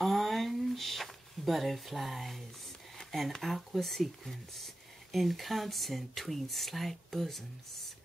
Orange butterflies and aqua sequins in constant tween slight bosoms,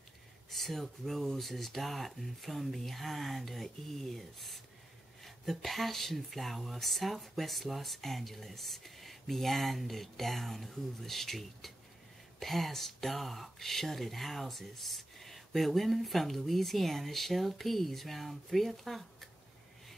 silk roses darting from behind her ears. The passion flower of southwest Los Angeles meandered down Hoover Street, past dark, shuttered houses where women from Louisiana shelled peas round three o'clock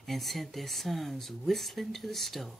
and sent their sons whistling to the store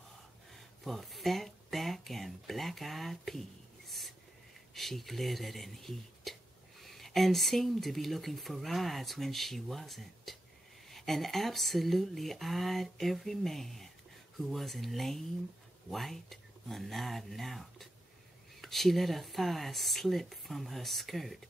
for fat back and black-eyed peas. She glittered in heat and seemed to be looking for rides when she wasn't, and absolutely eyed every man who wasn't lame, white, or nodding out. She let her thighs slip from her skirt,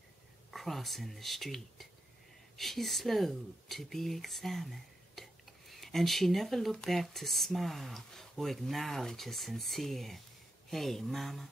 crossing the street. She slowed to be examined and she never looked back to smile or acknowledge a sincere, hey, mama,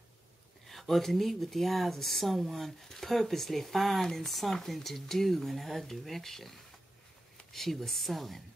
or to meet with the eyes of someone purposely finding something to do in her direction. She was sullen,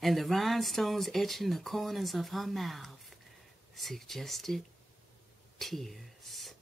and the rhinestones etching the corners of her mouth suggested tears,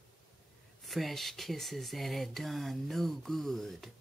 fresh kisses that had done no good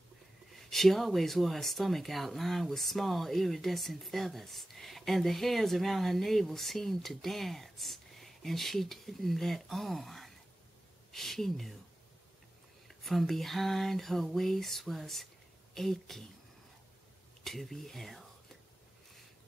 she always wore her stomach out lined with small iridescent feathers, and the hairs around her navel seemed to dance, and she didn't let on. She knew. From behind her waist was aching to be held.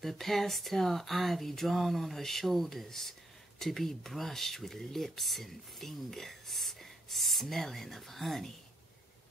The pastel ivy drawn on her shoulders to be brushed with lips and fingers, smelling of honey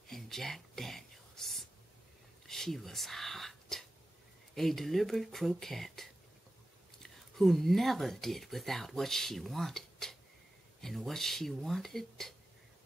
and Jack Daniels. She was hot, a deliberate coquette who never did without what she wanted, and what she wanted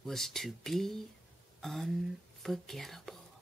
was to be unforgettable.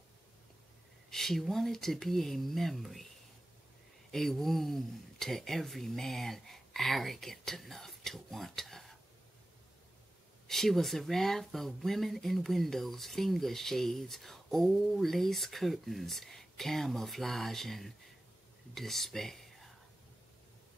She wanted to be a memory, a wound to every man arrogant enough to want her. She was the wrath of women in windows, finger shades, old lace curtains, camouflaging despair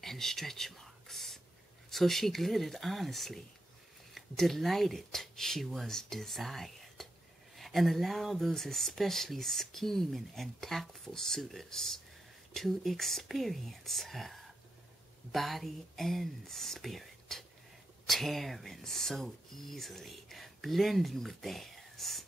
and stretch marks. So she glittered honestly, delighted she was desired, and allowed those especially scheming and tactful suitors to experience her body and spirit tearing so easily, blending with theirs.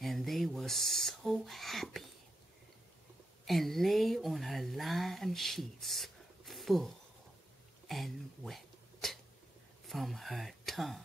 And they were so happy and lay on her lime sheets full and wet from her tongue.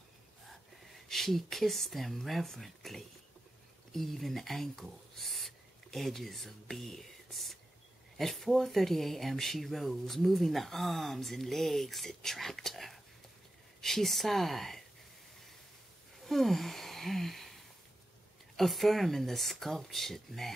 She kissed them reverently, even ankles, edges of beards. At 4.30 a.m. she rose, moving the arms and legs that her. She sighed, hmm. affirming the sculptured man,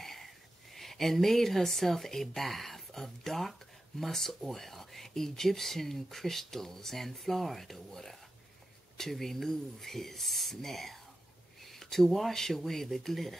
and made herself a bath of dark musk oil, Egyptian crystals, and Florida water to remove his smell, to wash away the glitter,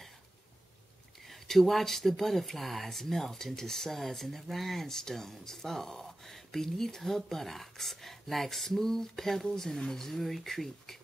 to watch the butterflies melt into suds and the rhinestones fall beneath her buttocks like smooth pebbles in a Missouri creek.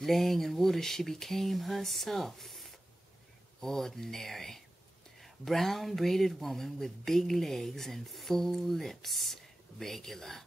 Laying in water, she became herself, ordinary. Brown braided woman with big legs and full lips, regular.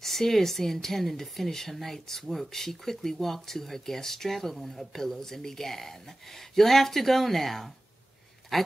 Seriously intending to finish her night's work, she quickly walked to her guest, straddled on her pillows, and began. You'll have to go now. I,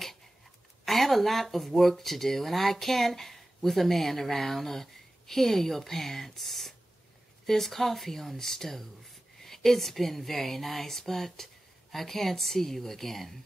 I have a lot of work to do, and I can't with a man around, uh, or here are your pants. There's coffee on the stove. It's been very nice, but I can't see you again.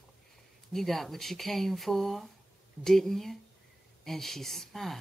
You got what you came for, didn't you? And she smiled.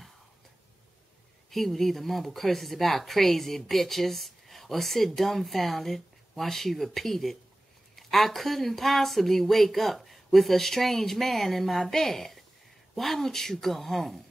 He would either mumble curses about crazy bitches or sit dumbfounded while she repeated, I couldn't possibly wake up with a strange man in my bed. Why don't you go home?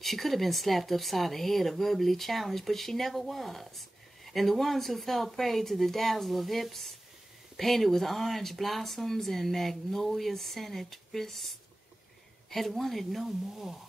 She could have been slapped upside the head or verbally challenged, but she never was. And the ones who fell prey to the dazzle of hips, painted with orange blossoms and magnolia scented wrists, had wanted no more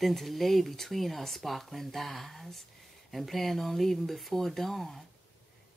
than to lay between her sparkling thighs and planned on leaving before dawn.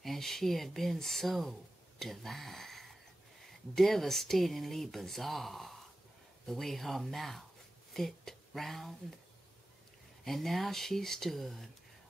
And she had been so divine, devastatingly bizarre, the way her mouth fit round. And now she stood,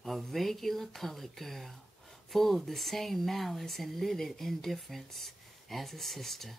a regular colored girl, full of the same malice and livid indifference as a sister.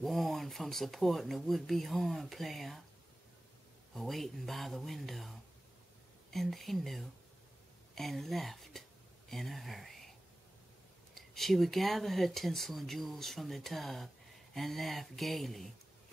Worn from supporting a would-be horn player, awaiting by the window, and they knew and left in a hurry. She would gather her tinsel and jewels from the tub and laugh gaily.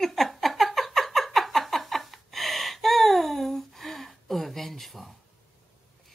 or vengeful.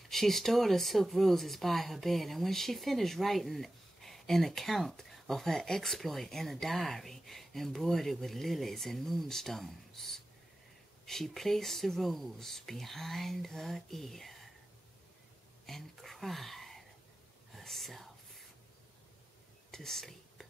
She stored her silk roses by her bed, and when she finished writing an account of her exploit in a diary embroidered with lilies and moonstones, she placed the rose behind her ear and cried herself to sleep.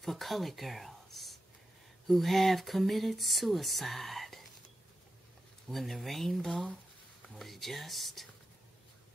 For colored girls who have committed suicide when the rainbow was just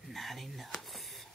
not enough.